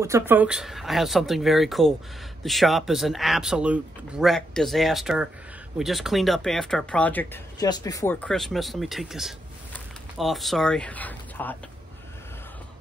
What's up, folks? I have something very cool. The shop is an absolute wreck, disaster. We just cleaned up after a project just before Christmas. Let me take this off. Sorry, it's hot.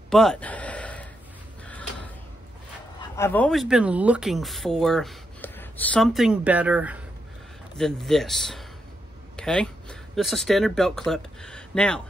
But I've always been looking for something better than this. Okay? This is a standard belt clip. Now,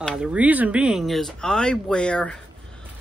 uh, the reason being is I wear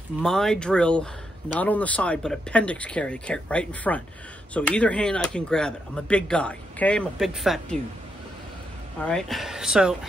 my drill not on the side but appendix carry right in front. So either hand I can grab it. I'm a big guy okay? I'm a big fat dude. All right so do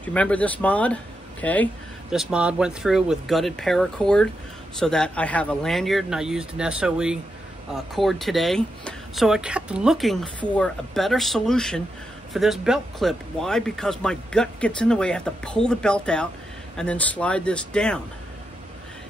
you remember this mod? Okay this mod went through with gutted paracord so that I have a lanyard and I used an SOE uh, cord today. So I kept looking for a better solution for this belt clip. Why? Because my gut gets in the way. I have to pull the belt out and then slide this down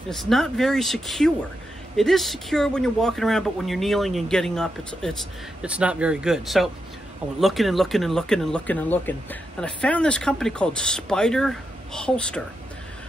it's not very secure. It is secure when you're walking around, but when you're kneeling and getting up, it's it's it's not very good. So I went looking and looking and looking and looking and looking, and I found this company called Spider Holster.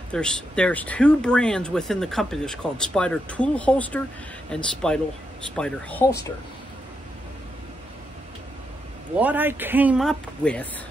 There's there's two brands within the company. There's called Spider Tool Holster and Spider Spyder Holster. What I came up with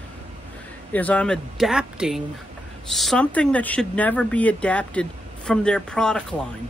is I'm adapting something that should never be adapted from their product line.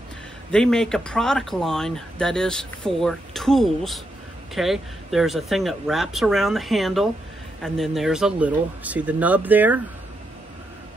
They make a product line that is for tools. Okay, there's a thing that wraps around the handle, and then there's a little, see the nub there?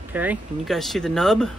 Okay, can you guys see the nub?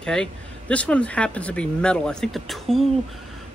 Okay, this one happens to be metal. I think the tool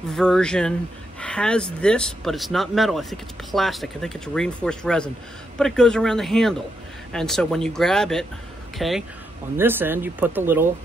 version has this, but it's not metal. I think it's plastic. I think it's reinforced resin, but it goes around the handle. And so when you grab it, okay, on this end, you put the little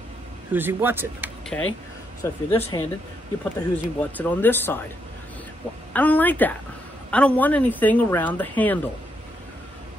what's it, okay? So if you're this handed, you put the what's it on this side. Well, I don't like that. I don't want anything around the handle.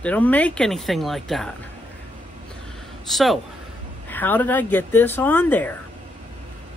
They don't make anything like that. So, how did I get this on there?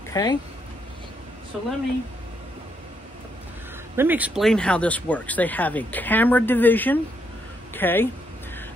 Okay? So let me let me explain how this works. They have a camera division, okay?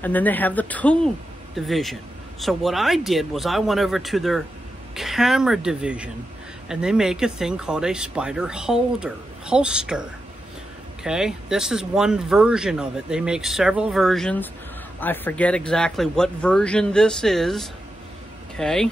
And then they have the tool division. So what I did was I went over to their camera division and they make a thing called a spider holder holster. Okay? This is one version of it. They make several versions. I forget exactly what version this is. Okay?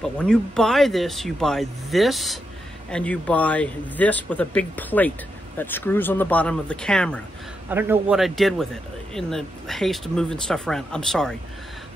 But when you buy this you buy this and you buy this with a big plate that screws on the bottom of the camera. I don't know what I did with it in the haste of moving stuff around. I'm sorry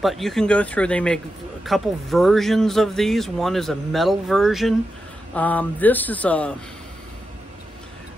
but you can go through they make a couple versions of these. One is a metal version. Um, this is a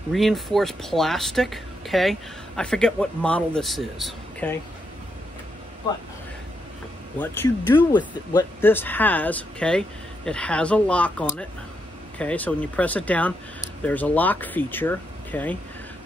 reinforced plastic okay? I forget what model this is okay? But what you do with it, what this has okay? It has a lock on it okay? So when you press it down there's a lock feature okay?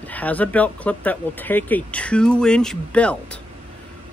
It has a belt clip that will take a two inch belt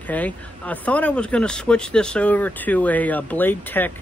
okay? I thought I was going to switch this over to a, a uh, Blade Tech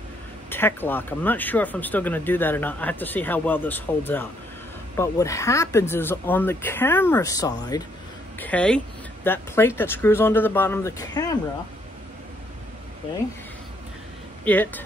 Tek-Lok. I'm not sure if I'm still going to do that or not. I have to see how well this holds out. But what happens is on the camera side okay that plate that screws onto the bottom of the camera okay it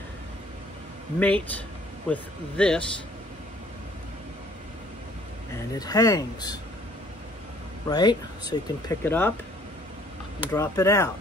mates with this and it hangs right? So you can pick it up and drop it out.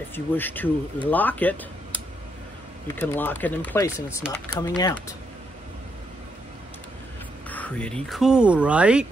If you wish to lock it, you can lock it in place and it's not coming out. Pretty cool, right?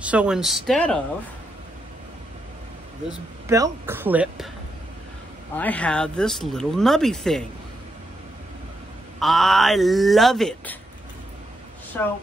So instead of this belt clip, I have this little nubby thing. I love it. So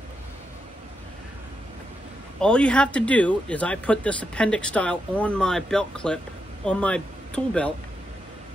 all you have to do is I put this appendix style on my belt clip, on my tool belt,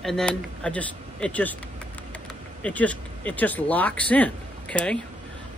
and then I just, it just, it just, it just locks in, okay?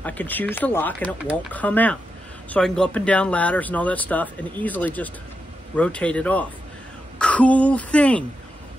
I can choose to lock and it won't come out. So I can go up and down ladders and all that stuff and easily just rotate it off. Cool thing.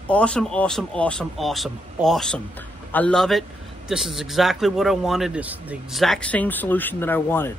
Awesome, awesome, awesome, awesome, awesome. I love it. This is exactly what I wanted. It's the exact same solution that I wanted.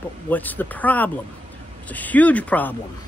But what's the problem? It's a huge problem.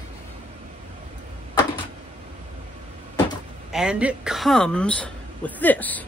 And it comes with this.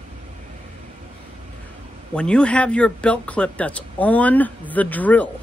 When you have your belt clip that's on the drill,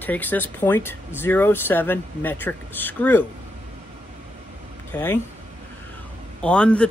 takes this 0.07 metric screw, okay, on the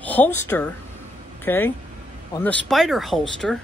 holster, okay, on the spider holster,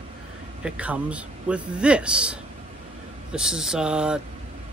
it comes with this. This is uh,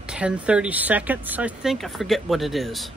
1030 seconds, I think. I forget what it is.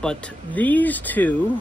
But these two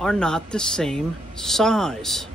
are not the same size.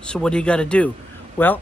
So what do you got to do? Well,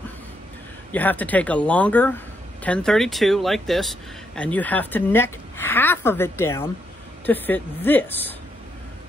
you have to take a longer 1032 like this, and you have to neck half of it down to fit this.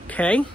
Okay?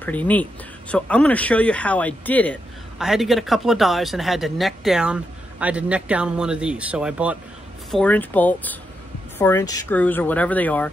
Pretty neat. So I'm going to show you how I did it. I had to get a couple of dies and I had to neck down, I had to neck down one of these. So I bought four inch bolts, four inch screws or whatever they are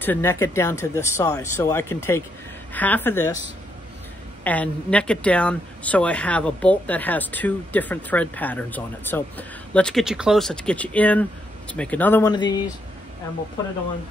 to neck it down to this size. So I can take half of this and neck it down so I have a bolt that has two different thread patterns on it. So let's get you close, let's get you in, let's make another one of these and we'll put it on,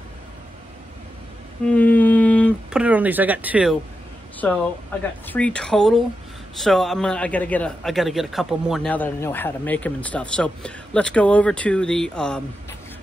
hmm, put it on these, I got two. So I got three total. So I'm gonna, I gotta get a I gotta get a couple more now that I know how to make them and stuff. So let's go over to the um,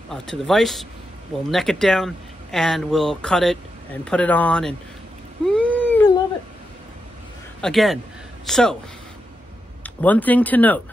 uh, to the vise. We'll neck it down and we'll cut it and put it on and mm, I love it. Again, so one thing to note: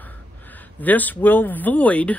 this will void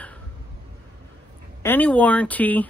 any warranty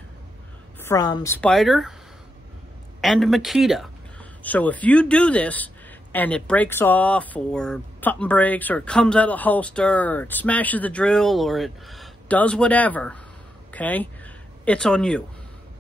from Spider and Makita. So if you do this and it breaks off or something breaks or it comes out of the holster or it smashes the drill or it does whatever, okay, it's on you.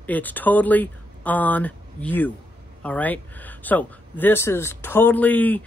It's totally on you, all right? So this is totally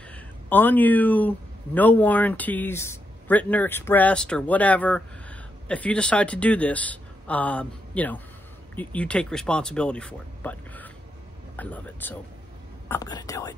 on you, no warranties, written or expressed or whatever. If you decide to do this, um, you know, you, you take responsibility for it. But I love it, so I'm gonna do it.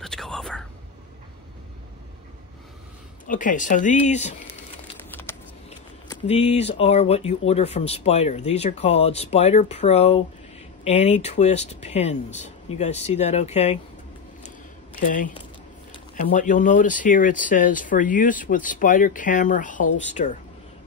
Let's go over. Okay, so these these are what you order from Spider. These are called Spider Pro anti-twist pins. You guys see that okay? Okay. And what you'll notice here, it says for use with Spider camera holster.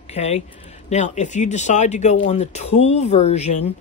Okay. Now, if you decide to go on the tool version,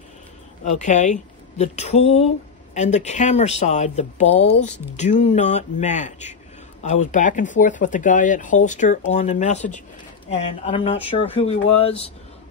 okay, the tool and the camera side, the balls do not match. I was back and forth with the guy at Holster on the message, and I'm not sure who he was.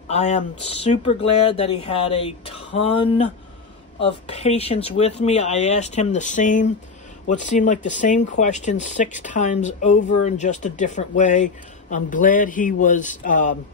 I am super glad that he had a ton of patience with me. I asked him the same, what seemed like the same question six times over in just a different way. I'm glad he was um,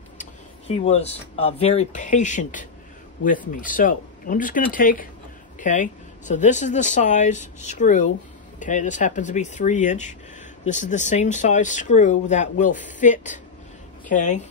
he was uh, very patient with me. So I'm just going to take, okay, so this is the size screw. Okay, this happens to be three inch. This is the same size screw that will fit, okay,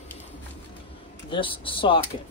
this socket.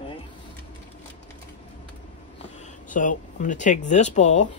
Okay. So I'm going to take this ball,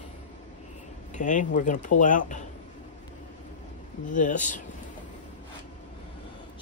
okay, we're going to pull out this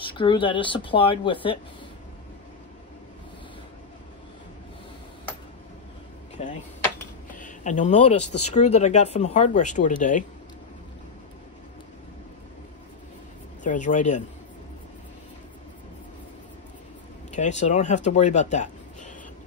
screw that is supplied with it. Okay. And you'll notice the screw that I got from the hardware store today threads right in. Okay, so don't have to worry about that.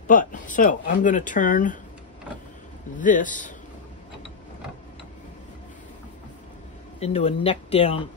But, so, I'm going to turn this into a neck down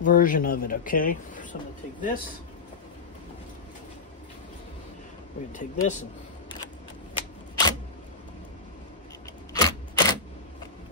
version of it, okay? So I'm going to take this. We're going to take this and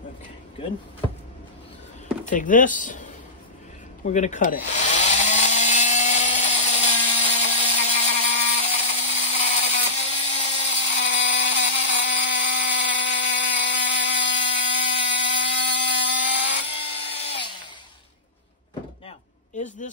Okay, good. Take this. We're going to cut it.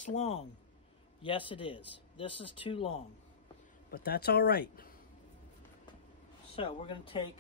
long? Yes, it is. This is too long, but that's all right. So we're going to take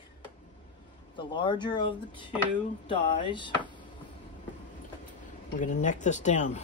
the larger of the two dies. We're going to neck this down.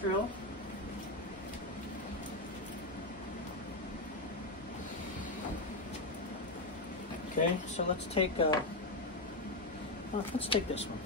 Drill Okay, so let's take uh, oh, let's take this one.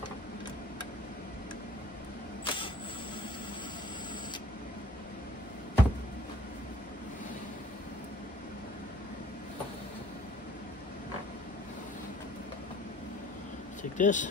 Take this,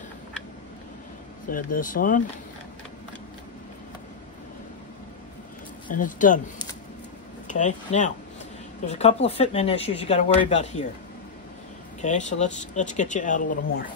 add this on, and it's done. Okay, now there's a couple of fitment issues you got to worry about here. Okay, so let's let's get you out a little more.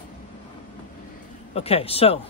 Okay, so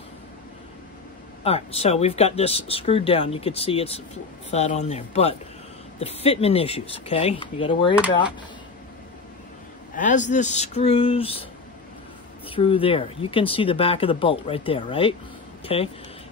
all right, so we've got this screwed down. You can see it's flat on there, but the fitment issues. Okay, you got to worry about as this screws through there. You can see the back of the bolt right there, right? Okay,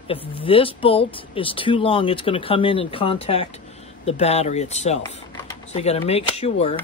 if this bolt is too long, it's going to come in and contact the battery itself. So you got to make sure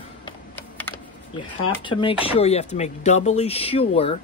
you have to make sure, you have to make doubly sure,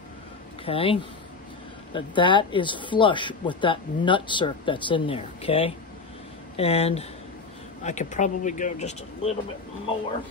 okay, that that is flush with that nutsert that's in there, okay? And I could probably go just a little bit more.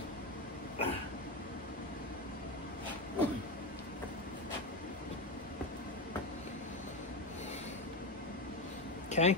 Okay,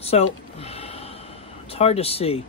so it's hard to see,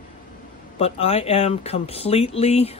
but I am completely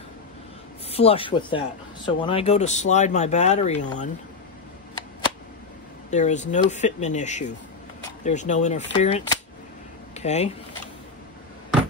flush with that. So when I go to slide my battery on, there is no fitment issue. There's no interference, okay?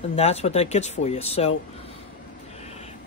And that's what that gets for you. So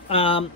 um,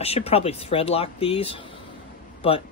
I should probably thread lock these, but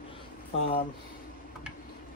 um,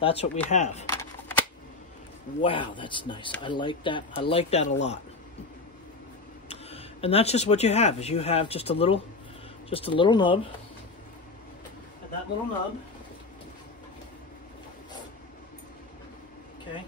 that's what we have. Wow, that's nice. I like that. I like that a lot. And that's just what you have, is you have just a little just a little nub. And that little nub, okay,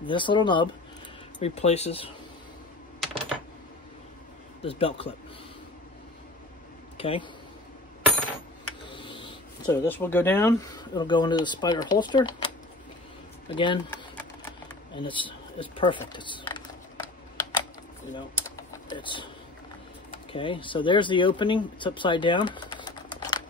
this little nub replaces this belt clip. Okay. So this will go down. It'll go into the spider holster again, and it's it's perfect. It's you know, it's Okay, so there's the opening. It's upside down.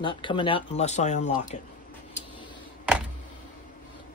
Not coming out unless I unlock it.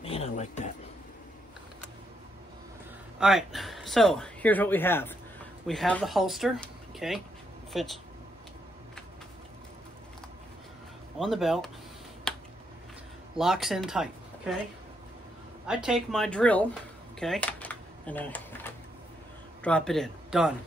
Man, I like that. All right, so here's what we have. We have the holster, okay, fits on the belt, locks in tight, okay. I take my drill, okay, and I drop it in, done.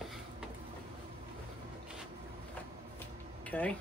Okay.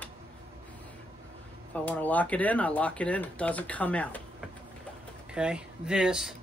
If I want to lock it in, I lock it in. It doesn't come out. Okay. This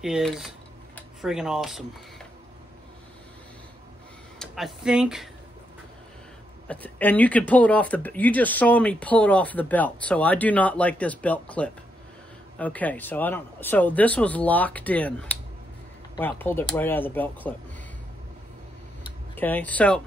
is friggin' awesome. I think, and you could pull it off the, you just saw me pull it off the belt. So I do not like this belt clip. Okay, so I don't, so this was locked in. Wow, pulled it right out of the belt clip. Okay, so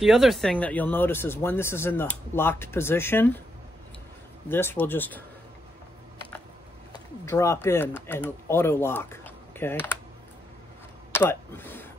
the other thing that you'll notice is when this is in the locked position, this will just drop in and auto lock, okay? But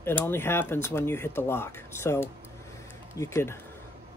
it only happens when you hit the lock. So you could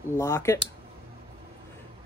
lock it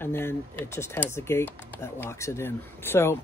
and then it just has the gate that locks it in. So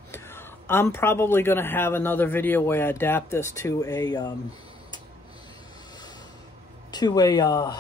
I'm probably going to have another video where I adapt this to a um, to a uh,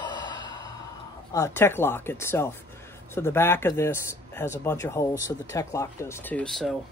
uh, Tek-Lok itself. So the back of this has a bunch of holes, so the Tek-Lok does too. So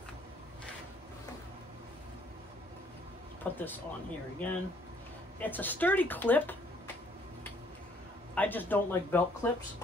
put this on here again. It's a sturdy clip. I just don't like belt clips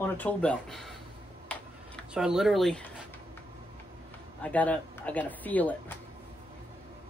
on a tool belt. So I literally, I gotta, I gotta feel it.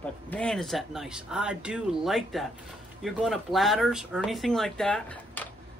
But man, is that nice. I do like that. You're going up ladders or anything like that,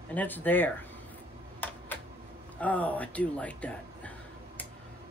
and it's there. Oh, I do like that.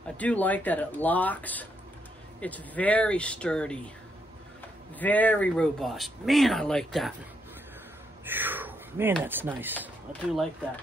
I do like that it locks. It's very sturdy. Very robust. Man, I like that. Man, that's nice. I do like that.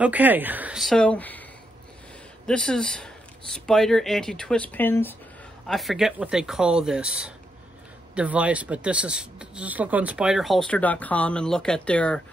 Okay, so this is spider anti-twist pins. I forget what they call this device, but this is, just look on spiderholster.com and look at their,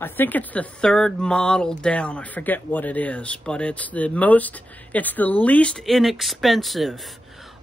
I think it's the third model down. I forget what it is, but it's the most, it's the least inexpensive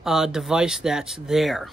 uh, device that's there.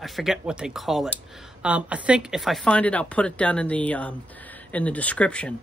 I forget what they call it. Um, I think if I find it, I'll put it down in the um, in the description.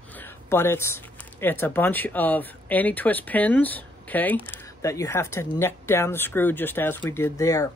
But it's it's a bunch of anti-twist pins, okay, that you have to neck down the screw just as we did there.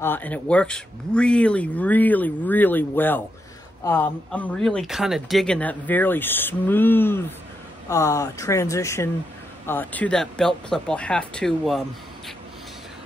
Uh, and it works really, really, really well. Um, I'm really kind of digging that very smooth uh, transition uh, to that belt clip. I'll have to, um,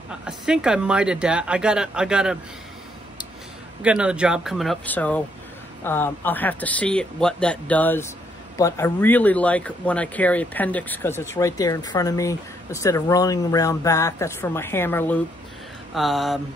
I think I might adapt. I gotta, I gotta, I got another job coming up, so um, I'll have to see what that does. But I really like when I carry appendix because it's right there in front of me instead of running around back. That's for my hammer loop. Um,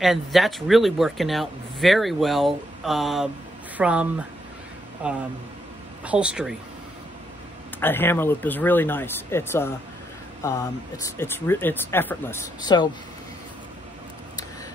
and that's really working out very well uh, from um, holstery. That hammer loop is really nice. It's uh, um, it's it's it's effortless. So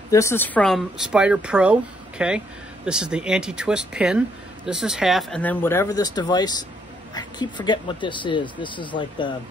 this is from Spider Pro. Okay, this is the anti-twist pin. This is half, and then whatever this device, I keep forgetting what this is. This is like the,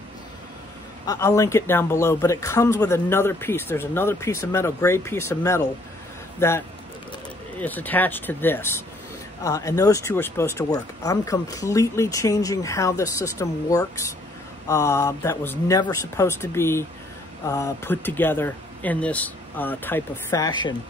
I'll link it down below, but it comes with another piece. There's another piece of metal, gray piece of metal, that is attached to this. Uh, and those two are supposed to work. I'm completely changing how this system works. Uh, that was never supposed to be uh, put together in this uh, type of fashion.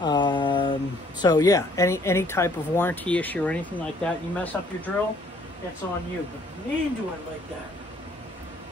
Um, so yeah, any any type of warranty issue or anything like that, you mess up your drill, it's on you. But man, do I like that.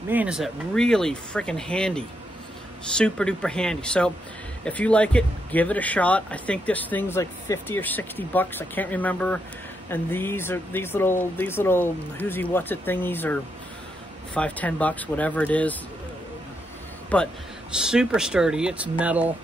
Man, is that really freaking handy. Super duper handy. So if you like it, give it a shot. I think this thing's like 50 or 60 bucks. I can't remember. And these are these little these little who's he what's it thingies are five ten bucks, whatever it is. But super sturdy. It's metal.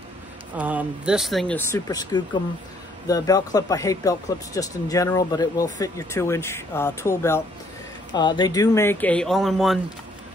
Um, this thing is super skookum. The belt clip, I hate belt clips just in general, but it will fit your two inch uh, tool belt. Uh, they do make a all-in-one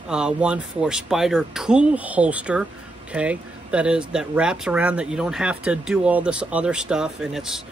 uh, one for Spider tool holster, okay, that is that wraps around that you don't have to do all this other stuff and it's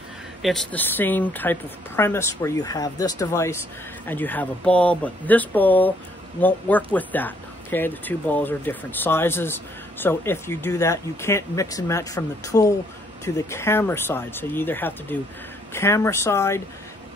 it's the same type of premise where you have this device and you have a ball, but this ball won't work with that. Okay, the two balls are different sizes. So if you do that, you can't mix and match from the tool to the camera side. So you either have to do camera side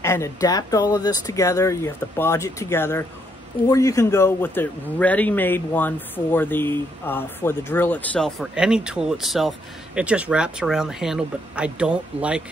and adapt all of this together. You have to bodge it together. Or you can go with the ready-made one for the uh, for the drill itself or any tool itself. It just wraps around the handle, but I don't like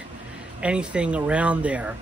anything around there.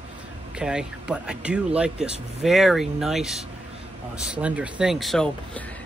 Okay, but I do like this very nice uh, slender thing. So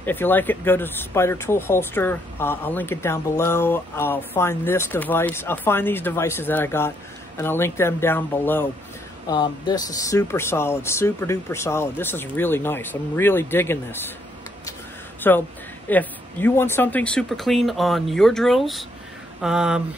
if you like it, go to Spider Tool Holster. Uh, I'll link it down below. I'll find this device. I'll find these devices that I got, and I'll link them down below. Um, this is super solid, super duper solid. This is really nice. I'm really digging this. So if you want something super clean on your drills, um,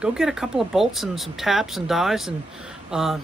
go get a couple of bolts and some taps and dies and uh,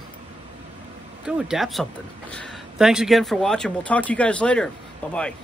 go adapt something. Thanks again for watching. We'll talk to you guys later. Bye-bye.